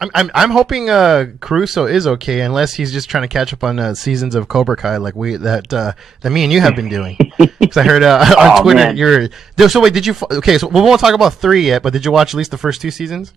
I'm I'm, I'm hoping uh, Caruso is okay, unless he's just trying to catch up on uh, seasons of Cobra Kai, like we that uh, that me and you have been doing. Because I heard uh, on Oh, Twitter man. you're. So wait, did you? Okay, so we won't talk about three yet, but did you watch at least the first two seasons?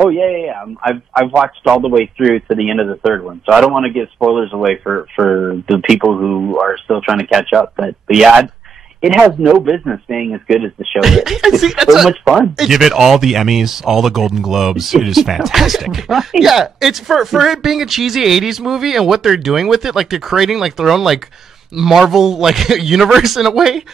Oh yeah, yeah, yeah. Um, I've I've watched all the way through to the end of the third one, so I don't want to give spoilers away for for the people who are still trying to catch up. But but yeah, I'd- it has no business being as good as the show is. It's See, that's so a- much fun. Give it all the Emmys, all the Golden Globes. It is fantastic. Right. Yeah, it's for for it being a cheesy '80s movie and what they're doing with it. Like they're creating like their own like Marvel like universe in a way.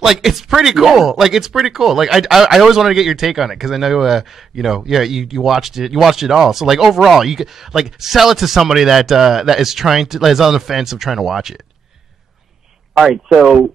Like it's pretty cool. Yeah. Like it's pretty cool. Like I, I I always wanted to get your take on it because I know uh you know yeah you, you watched it you watched it all. So like overall you could like sell it to somebody that uh that is trying to that is on the fence of trying to watch it. All right, so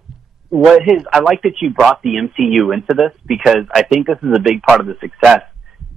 what his I like that you brought the MCU into this because I think this is a big part of the success,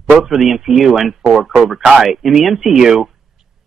both for the MCU and for Cobra Kai. In the MCU,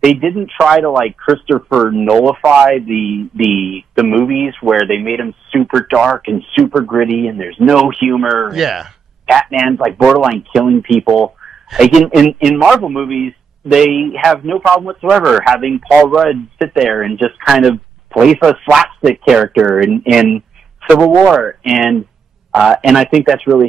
they didn't try to like Christopher Nolanify the the the movies where they made them super dark and super gritty and there's no humor. Yeah. Batman's like borderline killing people. Like in, in, in Marvel movies, they have no problem whatsoever having Paul Rudd sit there and just kind of play a slapstick character and in Civil War, and uh, and I think that's really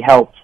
helped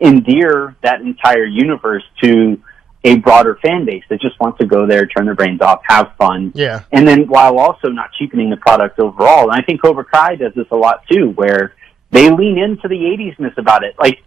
endear that entire universe to a broader fan base that just wants to go there, turn their brains off, have fun, Yeah. and then while also not cheapening the product overall. And I think Cobra Kai does this a lot too, where they lean into the 80s-ness about it. Like,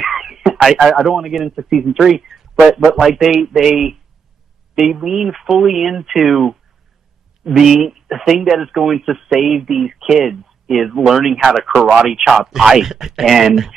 I, I don't want to get into season three, but but like they they they lean fully into the thing that is going to save these kids learning how to karate chop ice, and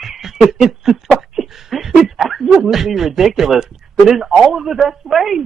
it's just like, it's absolutely ridiculous, but in all of the best ways.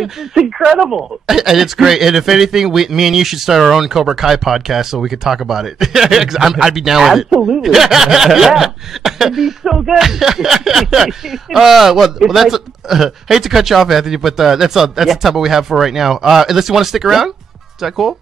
It's, it's incredible. and it's great. And if anything, we, me and you should start our own Cobra Kai podcast so we could talk about it. I'm, I'd be down with it. Absolutely, yeah, it'd be so good. Uh, well, well that's like- uh, hate to cut you off, Anthony, but uh, that's uh, that's Yeah. the time we have for right now. Uh, unless you want to stick around, is that cool?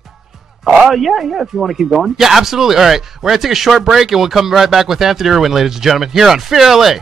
Uh, yeah, yeah. If you want to keep going. Yeah, absolutely. All right, we're gonna take a short break, and we'll come right back with Anthony Irwin, ladies and gentlemen, here on Fear LA.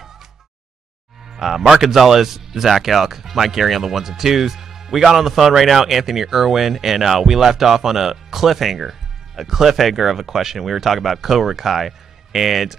uh, Mark Gonzales, Zac Elk, Mike Gary on the ones and twos. We got on the phone right now, Anthony Irwin, and uh, we left off on a cliffhanger, a cliffhanger of a question. We were talking about Cobra Kai, and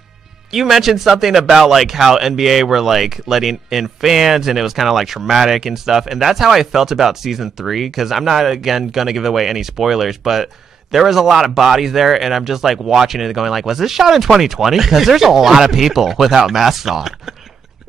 you mentioned something about like how NBA were like letting in fans, and it was kind of like traumatic and stuff. And that's how I felt about season three, because I'm not again gonna give away any spoilers, but. There was a lot of bodies there, and I'm just like watching it, going like, "Was this shot in 2020?" Because there's a lot of people without masks on.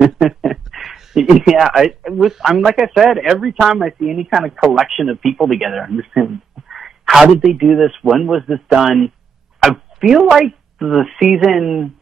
yeah, I with I'm like I said, every time I see any kind of collection of people together, I'm just thinking, how did they do this? When was this done? I feel like the season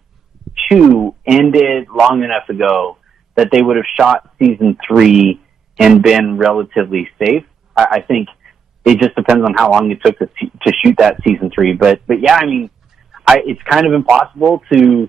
two ended long enough ago that they would have shot season three and been relatively safe. I, I think it just depends on how long it took to to shoot that season three. But but yeah, I mean, I it's kind of impossible to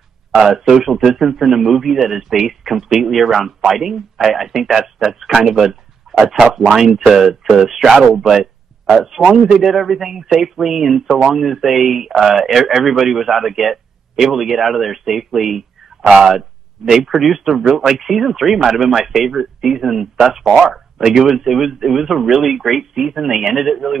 uh, social distance in a movie that is based completely around fighting. I, I think that's that's kind of a, a tough line to, to straddle. But uh, so long as they did everything safely, and so long as they uh, everybody was out to get able to get out of there safely, uh, they produced a real like season three might have been my favorite season thus far. Like it was it was it was a really great season. They ended it really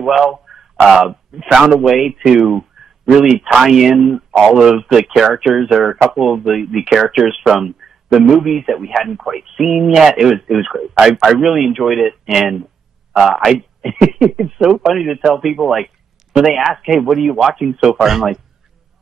well. Uh, found a way to really tie in all of the characters or a couple of the, the characters from the movies that we hadn't quite seen yet. It was it was great. I, I really enjoyed it, and uh, I it's so funny to tell people like when they ask, "Hey, what are you watching so far?" I'm like,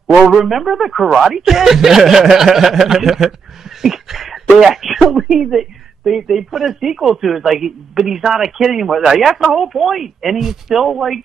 "Well, remember the Karate Kid?" they actually they. They, they put a sequel to it, like, but he's not a kid anymore. Like, that's the whole point. and he's still like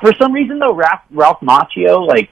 for some reason though Ralph, Ralph Macchio like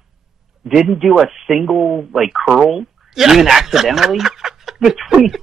didn't do a single like curl even accidentally between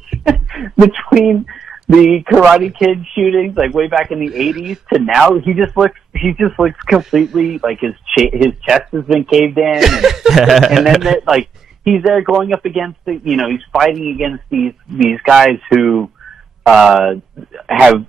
between the Karate Kid shootings like way back in the 80s to now he just looks he just looks completely like his cha- his chest has been caved in and, and then that like he's there going up against the you know he's fighting against these these guys who uh have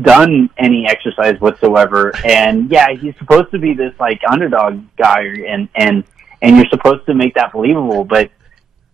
done any exercise whatsoever. And yeah, he's supposed to be this like underdog guy, and and and you're supposed to make that believable. But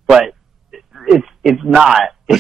but it's it's not.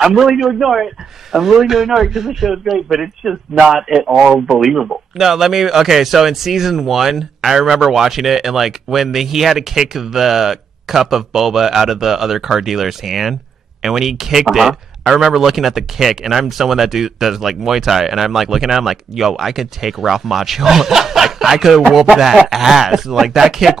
I'm willing to ignore it. I'm willing to ignore it because the show's great, but it's just not at all believable. No, let me. Okay, so in season one, I remember watching it, and like when the, he had to kick the cup of boba out of the other car dealer's hand, and when he kicked Uh-huh. it, I remember looking at the kick, and I'm someone that do does like Muay Thai, and I'm like looking at him like, yo, I could take Ralph Macchio, like I could whoop that ass. Like that kick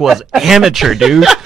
was amateur, dude.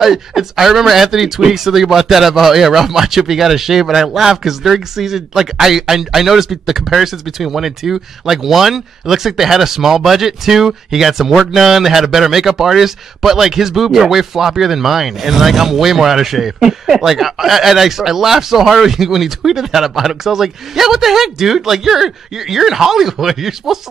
I, it's, I remember Anthony tweeting something about that about yeah Ralph Macchio he got a shape and I laughed because during season like I, I I noticed the comparisons between one and two. Like one it looks like they had a small budget. Two he got some work done they had a better makeup artist. But like his boobs Yeah. are way floppier than mine and like I'm way more out of shape. Like I, I, and I, I laughed so hard when he, when he tweeted that about it because I was like yeah what the heck dude? Like you're you're, you're in Hollywood. You're supposed to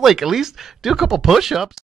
like at least do a couple push ups.